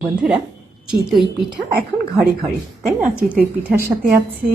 বন্ধুরা, চিতই পিঠা এখন ঘরে ঘরে, তাই না? চিতই পিঠার সাথে আছে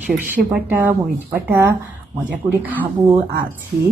সর্ষে বাটা, মরিচ বাটা, মজা করে খাব, আছে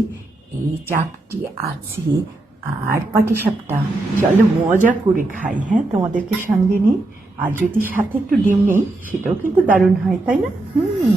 এই চাপটি আছে আর পাটিসাপটা চলো মজা করে খাই হ্যাঁ? তোমাদেরকে সঙ্গে নিই। আর যদি সাথে একটু ডিম নেই, সেটাও কিন্তু দারুণ হয়, তাই না? হুম,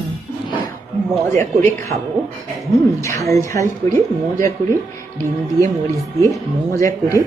মজা করে খাব। হুম, ঝাল ঝাল করে মজা করে ডিম দিয়ে, মরিচ দিয়ে মজা করে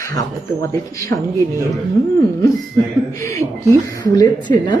খাব তোমাদেরকে সঙ্গে নিয়ে? হুম। কি ফুলেছে না?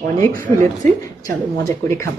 অনেক ফুলেছে চলো মজা করে খাব।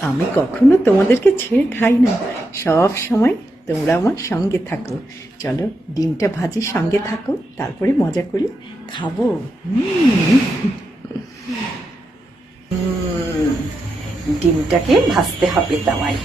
আমি কখনো তোমাদেরকে ছেড়ে খাই না। সব সময় তোমরা আমার সঙ্গে থাকো। চলো ডিমটা ভাজি সঙ্গে থাকো তারপরে মজা করে খাব। ডিমটাকে ভাজতে হবে তাওয়ায়।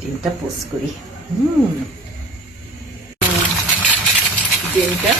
ডিমটা পোস্ট করি। হুম। ডিমটা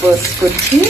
পোস্ট করছি।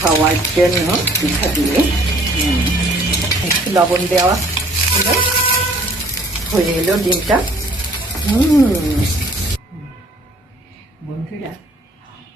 খাওয়ার জন্য পিঠা দিয়ে। একটু লবণ দেওয়া ছিল। হয়ে এলো ডিমটা। হুম। বন্ধুরা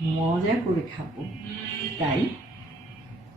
মজা করে খাব। তাই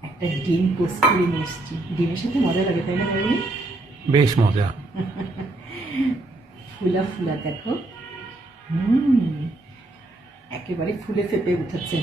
একটা ডিম পোস্ট করে নিয়ে এসছি। ডিমের সাথে মজা লাগে তাই না বলুন বেশ মজা। ফুলা ফুলা দেখো। হুম। একেবারে ফুলে ফেপে উঠেছে।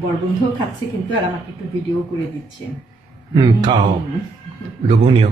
বরবন্ধুও খাচ্ছে কিন্তু আর আমাকে একটু ভিডিও করে দিচ্ছে। খাও। লোভনীয়।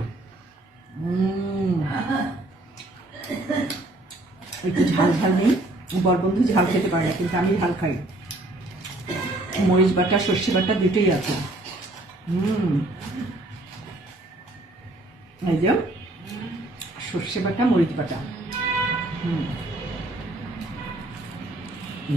একটু ঝাল ঝাল নেই। বরবন্ধু ঝাল খেতে পারে না কিন্তু আমি ঝাল খাই। মরিচ বাটা সর্ষে বাটা দুটোই আছে। হুম। এই যে সর্ষে বাটা মরিচ বাটা। হুম।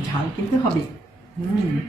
ঝাল কিন্তু হবে। হুম।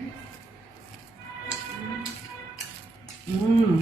হুম।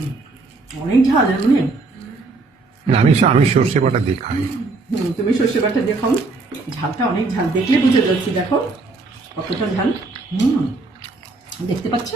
অনেক ঝাল এমনি আমি আমি সর্ষে বাটা দিয়ে খাই। হুম, তুমি সর্ষে বাটা দেখো ঝালটা অনেক ঝাল দেখলে বুঝে যাচ্ছি দেখো কতটা ঝাল। হুম। দেখতে পাচ্ছ?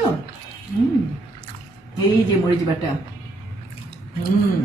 হুম। এই যে মরিচ বাটা। হুম।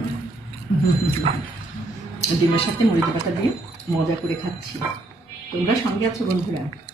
ডিমের সাথে মরিচ বাটা দিয়ে মজা করে খাচ্ছি। তোমরা সঙ্গে আছো বন্ধুরা?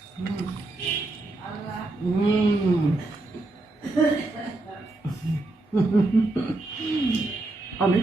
আমি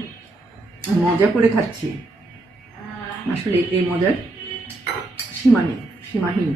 মজা করে খাচ্ছি। আসলে এই মজার সীমা নেই সীমাহীন।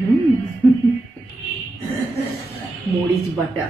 হুম। মরিচ বাটা।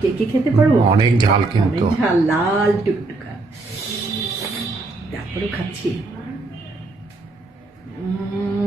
কে কে খেতে পারো? অনেক ঝাল কিন্তু। ঝাল লাল টুকটুকা। তারপরেও খাচ্ছি। উম।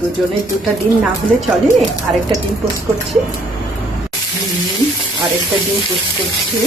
দুজনের দুটা ডিম না হলে চলে, আরেকটা ডিম পোস্ট করছি। আরেকটা ডিম পোস্ট করছি।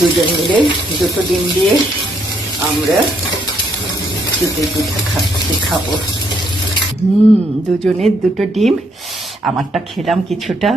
দুজন মিলে দুটো ডিম দিয়ে আমরা দুটো পিঠা খাচ্ছি, খাব। হুম দুজনের দুটো ডিম। আমারটা খেলাম কিছুটা।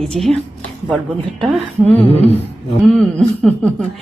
এই যে বরবন্ধুটা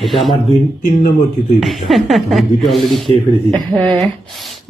এটা আমার দুই তিন নম্বর চিতই পিঠা। দুটো অলরেডি খেয়ে ফেলেছি। হ্যাঁ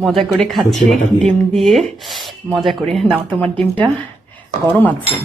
মজা করে খাচ্ছি। ডিম দিয়ে। মজা করে। নাও তোমার ডিমটা গরম আছে।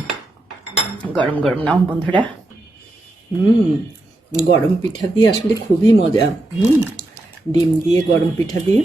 গরম গরম নাও বন্ধুরা। হুম গরম পিঠা দিয়ে আসলে খুবই মজা। হুম ডিম দিয়ে গরম পিঠা দিয়ে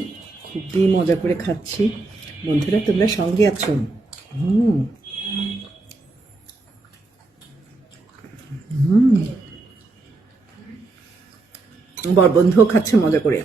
খুবই মজা করে খাচ্ছি। বন্ধুরা তোমরা সঙ্গে আছো। হুম। বরবন্ধুও খাচ্ছে মজা করে।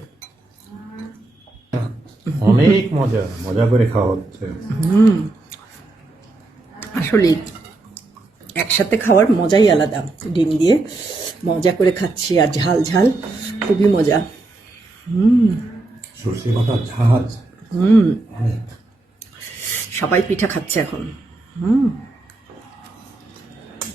অনেক মজা মজা করে খাওয়া হচ্ছে। আসলে একসাথে খাওয়ার মজাই আলাদা। ডিম দিয়ে মজা করে খাচ্ছি আর ঝাল ঝাল খুবই মজা। সর্ষে ঝাঁজ হুম। সবাই পিঠা খাচ্ছে এখন। হুম।